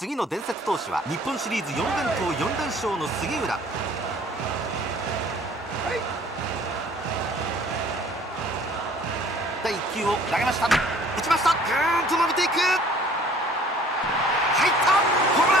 次の伝説投手は日本シリーズ4連投4連勝の杉浦。はい第1球を投げました。打ちました。ぐーんと伸びていく。入った。ホームラン。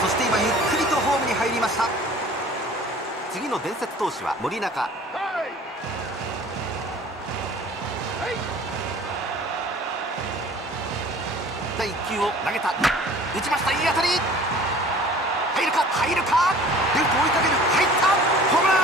そして今ゆっくりとホームに入りました。次の伝説投手は森中。第1球を投げた。打ちました。いい当たり。入るか？入るか？レフト追いかける。入った。ホームラン！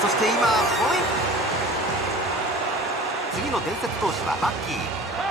そして今ホイ次の伝説投手はバッキー。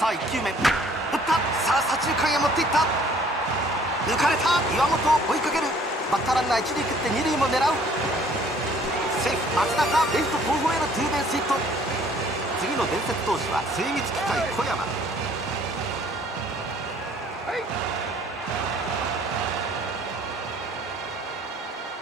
さあ1球目。打った。さあ左中間へ持っていった。抜かれた。岩本追いかける。バッターランナー一塁食って二塁も狙う。セーフ。松中レフト後方へのツーベースヒット。次の伝説投手は精密機械小山。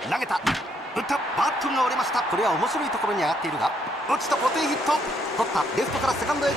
投げた。打った。バットが折れました。これは面白いところに上がっているが。落ちた。ポテンヒット。取った。レフトからセカンドへ